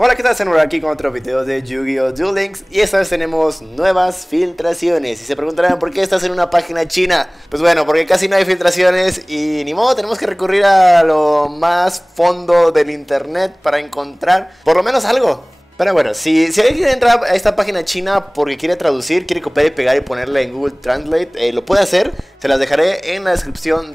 Hola, ¿qué tal? Estamos aquí con otro video de Yu-Gi-Oh! Duel Links y esta vez tenemos nuevas filtraciones y se preguntarán por qué estás en una página china Pues bueno, porque casi no hay filtraciones y ni modo, tenemos que recurrir a lo más fondo del internet para encontrar por lo menos algo pero bueno, si, si alguien entra a esta página china porque quiere traducir, quiere copiar y pegar y ponerle en Google Translate, eh, lo puede hacer. Se las dejaré en la descripción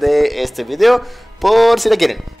de este video por si la quieren.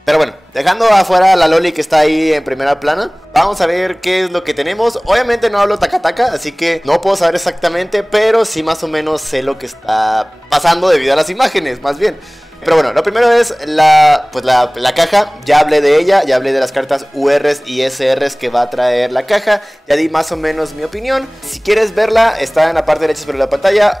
Pero bueno, dejando afuera la Loli que está ahí en primera plana, vamos a ver qué es lo que tenemos. Obviamente no hablo taca así que no puedo saber exactamente, pero sí más o menos sé lo que está pasando debido a las imágenes, más bien. Pero bueno, lo primero es la, pues la, caja, ya hablé de ella, ya hablé de las cartas URs y SRs que va a traer la caja, ya di más o menos mi opinión. Si quieres verla, está en la parte derecha sobre la pantalla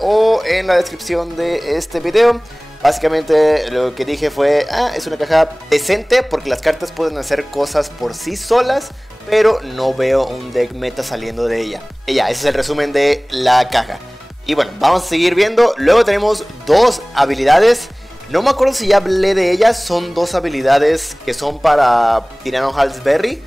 o en la descripción de este video. Básicamente lo que dije fue, ah, es una caja decente porque las cartas pueden hacer cosas por sí solas, pero no veo un deck meta saliendo de ella. Y ya, ese es el resumen de la caja. Y bueno, vamos a seguir viendo. Luego tenemos dos habilidades. No me acuerdo si ya hablé de ellas. Son dos habilidades que son para Tirano Halsberry.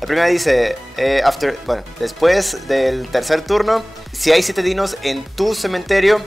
La primera dice, eh, after, bueno, después del tercer turno, si hay 7 dinos en tu cementerio,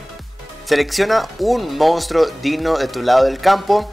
Selecciona un monstruo digno de tu lado del campo.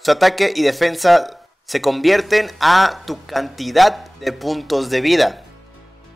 Su ataque y defensa se convierten a tu cantidad de puntos de vida.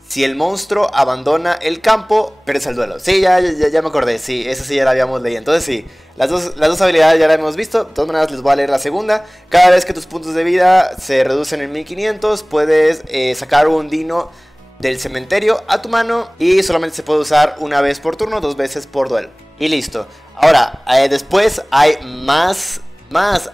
Si el monstruo abandona el campo, pierdes el duelo. Sí, ya, ya, me acordé. Sí, esa sí ya la habíamos leído. Entonces sí, las dos, las dos habilidades ya las hemos visto. De todas maneras les voy a leer la segunda. Cada vez que tus puntos de vida se reducen en 1500, puedes eh, sacar un dino del cementerio a tu mano y solamente se puede usar una vez por turno, dos veces por duelo. Y listo. Ahora, eh, después hay más, más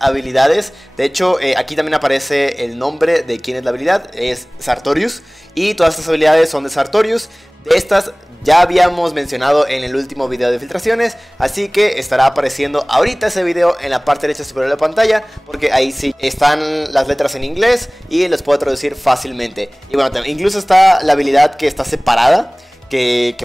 habilidades. De hecho, eh, aquí también aparece el nombre de quién es la habilidad. Es Sartorius. Y todas estas habilidades son de Sartorius. De estas ya habíamos mencionado en el último video de filtraciones, así que estará apareciendo ahorita ese video en la parte derecha superior de la pantalla, porque ahí sí están las letras en inglés y los puedo traducir fácilmente. Y bueno, incluso está la habilidad que está separada, que, que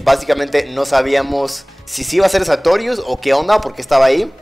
básicamente no sabíamos si sí iba a ser Sartorius o qué onda, porque estaba ahí.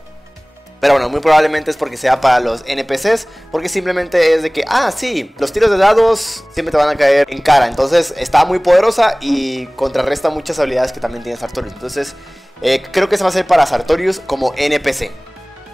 Pero bueno, muy probablemente es porque sea para los NPCs, porque simplemente es de que, ah, sí, los tiros de dados siempre te van a caer en cara. Entonces está muy poderosa y contrarresta muchas habilidades que también tiene Sartorius. Entonces eh, creo que se va a ser para Sartorius como NPC.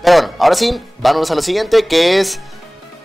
Pero bueno, ahora sí, vamos a lo siguiente, que es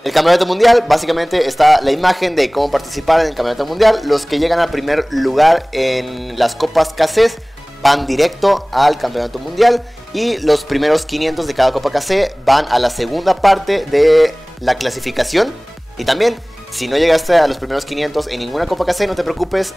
el campeonato mundial. Básicamente está la imagen de cómo participar en el campeonato mundial. Los que llegan al primer lugar en las copas KCs van directo al campeonato mundial y los primeros 500 de cada Copa KC van a la segunda parte de la clasificación. Y también si no llegaste a los primeros 500 en ninguna Copa KC no te preocupes.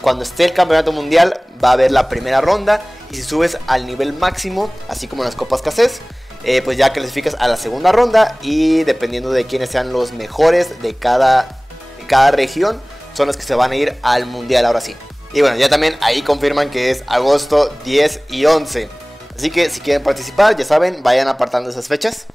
Cuando esté el campeonato mundial va a haber la primera ronda. Y si subes al nivel máximo así como en las copas KCs eh, pues ya clasificas a la segunda ronda. Y dependiendo de quiénes sean los mejores de cada, de cada región son los que se van a ir al mundial ahora sí y bueno, ya también ahí confirman que es agosto 10 y 11. Así que si quieren participar, ya saben, vayan apartando esas fechas.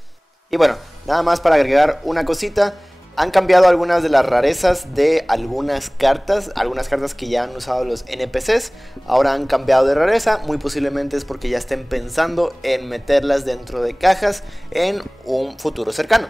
Y bueno, nada más para agregar una cosita. Han cambiado algunas de las rarezas de algunas cartas, algunas cartas que ya han usado los NPCs, ahora han cambiado de rareza, muy posiblemente es porque ya estén pensando en meterlas dentro de cajas en un futuro cercano.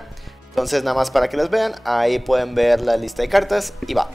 Entonces nada más para que las vean, ahí pueden ver la lista de cartas y va.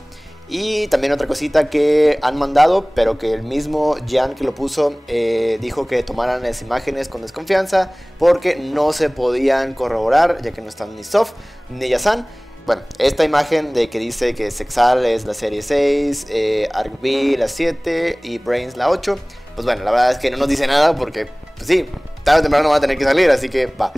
Y también otra cosita que han mandado, pero que el mismo Jan que lo puso eh, dijo que tomaran las imágenes con desconfianza porque no se podían corroborar, ya que no están ni Soft ni Yasan. Bueno, esta imagen de que dice que Sexal es la serie 6, eh, B la 7 y Brains la 8, pues bueno, la verdad es que no nos dice nada porque, pues sí, tarde o temprano va a tener que salir, así que va.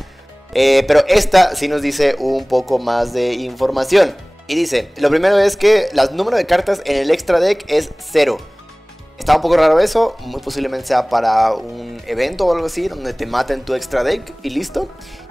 Eh, pero esta sí nos dice un poco más de información. Y dice, lo primero es que el número de cartas en el extra deck es cero. Está un poco raro eso, muy posiblemente sea para un evento o algo así, donde te maten tu extra deck y listo.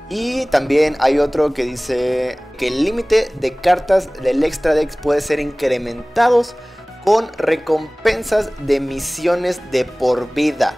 Y también hay otro que dice que el límite de cartas del extra deck puede ser incrementados con recompensas de misiones de por vida.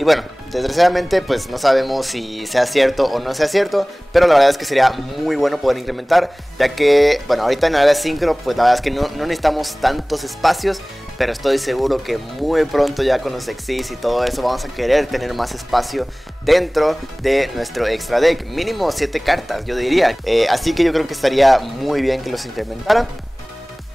Y bueno, desgraciadamente pues no sabemos si sea cierto o no sea cierto, pero la verdad es que sería muy bueno poder incrementar, ya que, bueno, ahorita en la área sincro pues la verdad es que no, necesitamos tantos espacios, pero estoy seguro que muy pronto ya con los exis y todo eso vamos a querer tener más espacio dentro de nuestro extra deck, mínimo 7 cartas yo diría, eh, así que yo creo que estaría muy bien que los incrementaran.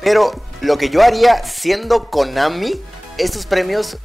Pero lo que yo haría siendo Konami, estos premios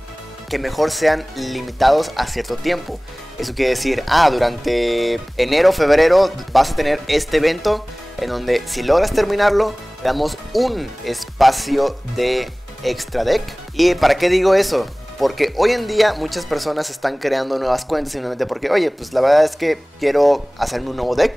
que mejor sean limitados a cierto tiempo. Eso quiere decir, ah, durante enero, febrero vas a tener este evento en donde si logras terminarlo, damos un espacio de extra deck. ¿Y para qué digo eso? Porque hoy en día muchas personas están creando nuevas cuentas simplemente porque, oye, pues la verdad es que quiero hacerme un nuevo deck.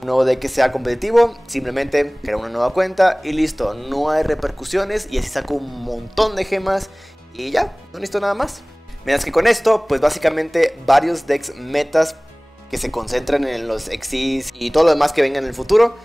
Un nuevo deck que sea competitivo. Simplemente creo una nueva cuenta y listo. No hay repercusiones y así saco un montón de gemas y ya, no necesito nada más. Mientras que con esto, pues básicamente varios decks metas que se concentran en los Xyz y todo lo demás que venga en el futuro,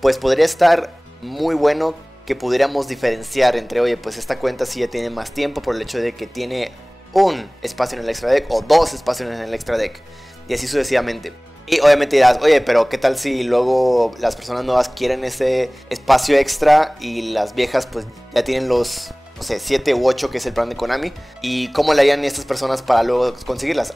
pues podría estar muy bueno que pudiéramos diferenciar entre, oye, pues esta cuenta sí ya tiene más tiempo por el hecho de que tiene un espacio en el extra deck o dos espacios en el extra deck. Y así sucesivamente. Y obviamente dirás, oye, pero ¿qué tal si luego las personas nuevas quieren ese espacio extra y las viejas pues ya tienen los, no sé, 7 u 8 que es el plan de Konami? ¿Y cómo le harían estas personas para luego conseguirlas?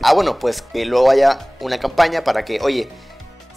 Ah, bueno, pues que luego haya una campaña para que, oye,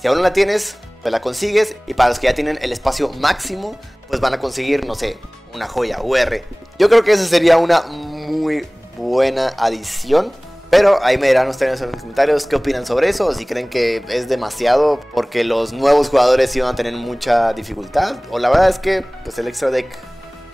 si aún no la tienes, pues la consigues. Y para los que ya tienen el espacio máximo, pues van a conseguir, no sé, una joya UR. Yo creo que esa sería una muy buena adición. Pero ahí me dirán ustedes en los comentarios qué opinan sobre eso, si creen que es demasiado porque los nuevos jugadores iban a tener mucha dificultad, o la verdad es que pues el extra deck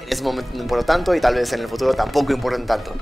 en ese momento no importa tanto y tal vez en el futuro tampoco importa tanto.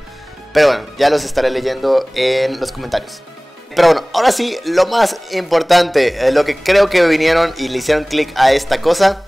Pero bueno, ya los estaré leyendo en los comentarios. Pero bueno, ahora sí, lo más importante, eh, lo que creo que vinieron y le hicieron clic a esta cosa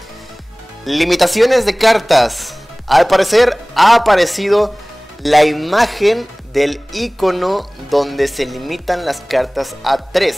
Limitaciones de cartas. Al parecer ha aparecido la imagen del icono donde se limitan las cartas a 3.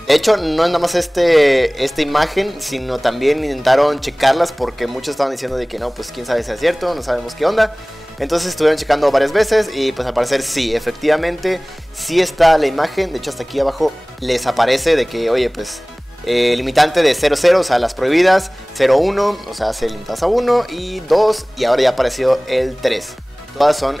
De hecho, no es nada más este, esta imagen, sino también intentaron checarlas porque muchos estaban diciendo de que no, pues quién sabe si es cierto, no sabemos qué onda. Entonces estuvieron checando varias veces y pues al parecer sí, efectivamente, sí está la imagen. De hecho, hasta aquí abajo les aparece de que, oye, pues eh, limitante de 0-0, o sea, las prohibidas, 0-1, o sea, se limitadas a 1 y 2 y ahora ya apareció el 3. Todas son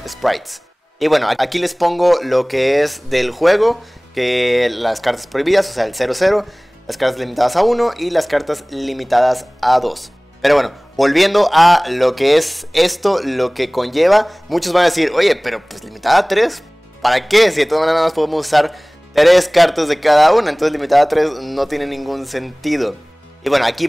sprites. Y bueno, aquí les pongo lo que es del juego, que las cartas prohibidas, o sea, el 0-0, las cartas limitadas a 1 y las cartas limitadas a 2. Pero bueno, volviendo a lo que es esto, lo que conlleva, muchos van a decir, oye, pero pues limitada a 3, ¿para qué? Si de todas maneras podemos usar tres cartas de cada una, entonces limitada a tres no tiene ningún sentido. Y bueno, aquí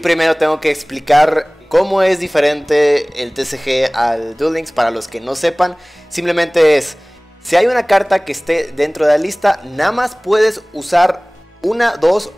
primero tengo que explicar cómo es diferente el TCG al Duel Links para los que no sepan. Simplemente es, si hay una carta que esté dentro de la lista, nada más puedes usar una, dos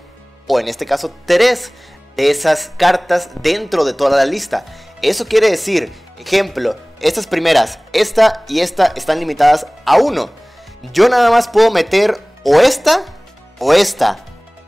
o en este caso tres de esas cartas dentro de toda la lista. Eso quiere decir, ejemplo, estas primeras, esta y esta están limitadas a uno. Yo nada más puedo meter o esta o esta.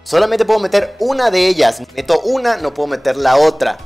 Solamente puedo meter una de ellas. Meto una, no puedo meter la otra.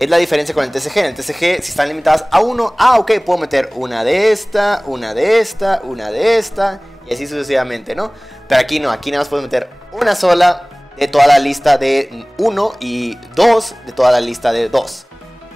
Es la diferencia con el TCG. En el TCG, si están limitadas a uno, ah, ok, puedo meter una de esta, una de esta, una de esta, y así sucesivamente, ¿no? Pero aquí no, aquí nada más puedo meter una sola de toda la lista de 1 y dos de toda la lista de 2.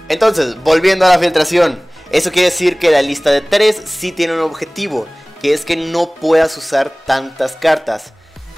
Entonces, volviendo a la filtración, eso quiere decir que la lista de 3 sí tiene un objetivo que es que no puedas usar tantas cartas.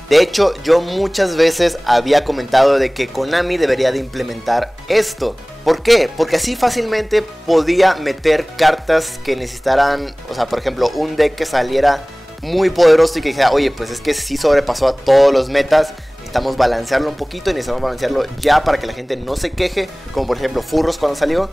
De hecho, yo muchas veces había comentado de que Konami debería de implementar esto. ¿Por qué? Porque así fácilmente podía meter cartas que necesitaran, o sea, por ejemplo, un deck que saliera muy poderoso y que dijera, oye, pues es que sí sobrepasó a todos los metas, necesitamos balancearlo un poquito y necesitamos balancearlo ya para que la gente no se queje, como por ejemplo Furros cuando salió.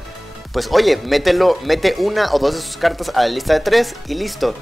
Pues oye, mételo, mete una o dos de sus cartas a la lista de tres y listo.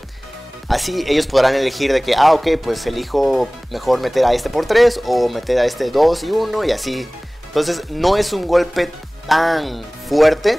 Así ellos podrán elegir de que, ah, ok, pues elijo mejor meter a este por 3 o meter a este 2 y 1 y así. Entonces no es un golpe tan fuerte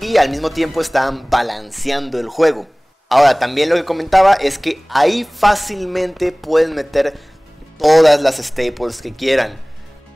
y al mismo tiempo están balanceando el juego. Ahora, también lo que comentaba es que ahí fácilmente pueden meter todas las staples que quieran.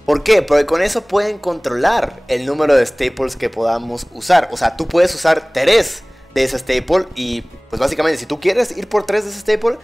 ¿Por qué? Porque con eso pueden controlar el número de staples que podamos usar. O sea, tú puedes usar 3 de esa staple. Y pues básicamente, si tú quieres ir por tres de esa staple,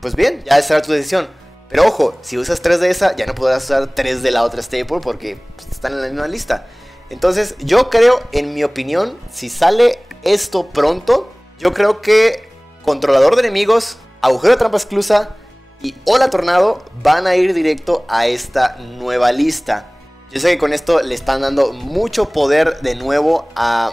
pues bien, ya será tu decisión. Pero ojo, si usas tres de esa, ya no podrás usar tres de la otra staple porque pues, están en la misma lista. Entonces, yo creo, en mi opinión, si sale esto pronto, yo creo que controlador de enemigos, agujero de trampa exclusa y hola tornado van a ir directo a esta nueva lista. Yo sé que con esto le están dando mucho poder de nuevo a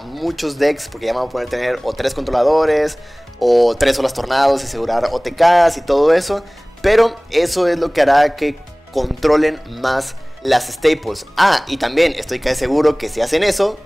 muchos decks, porque ya van a poder tener o tres controladores, o tres olas tornados, y asegurar OTKs y todo eso. Pero eso es lo que hará que controlen más las staples. Ah, y también estoy casi seguro que si hacen eso,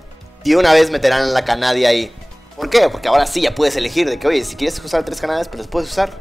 de una vez meterán la Canadia ahí. ¿Por qué? Porque ahora sí ya puedes elegir de que, oye, si quieres usar tres Canadias, pues los puedes usar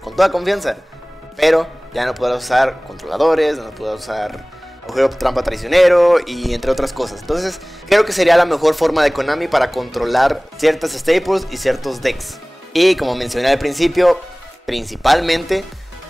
con toda confianza. Pero ya no podrás usar controladores, no podrás usar agujero trampa traicionero y entre otras cosas. Entonces, creo que sería la mejor forma de Konami para controlar ciertas staples y ciertos decks. Y como mencioné al principio, principalmente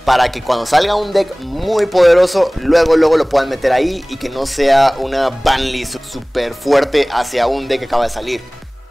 para que cuando salga un deck muy poderoso, luego luego lo puedan meter ahí y que no sea una banlist super fuerte hacia un deck que acaba de salir.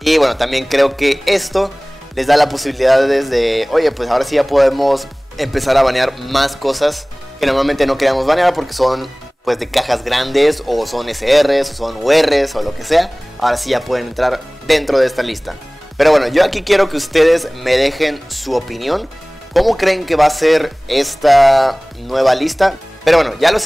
Y bueno, también creo que esto les da la posibilidad de, oye, pues ahora sí ya podemos empezar a banear más cosas que normalmente no queríamos banear porque son pues de cajas grandes o son SRs o son URs o lo que sea. Ahora sí ya pueden entrar dentro de esta lista. Pero bueno, yo aquí quiero que ustedes me dejen su opinión ¿Cómo creen que va a ser esta nueva lista? Pero bueno, ya los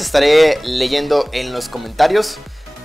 estaré leyendo en los comentarios.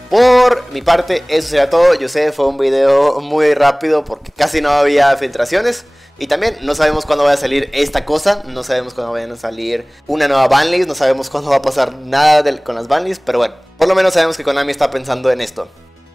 Por mi parte, eso sería todo. Yo sé, fue un video muy rápido porque casi no había filtraciones. Y también no sabemos cuándo va a salir esta cosa. No sabemos cuándo va a salir una nueva banlist. No sabemos cuándo va a pasar nada con las banlists. Pero bueno, por lo menos sabemos que Konami está pensando en esto.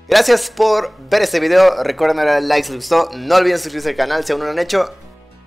Gracias por ver este video. Recuerden darle like si les gustó. No olviden suscribirse al canal si aún no lo han hecho.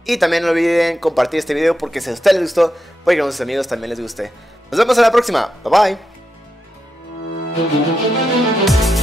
Y también no olviden compartir este video porque si a ustedes les gustó, puede que a sus amigos también les guste. Nos vemos en la próxima. Bye bye.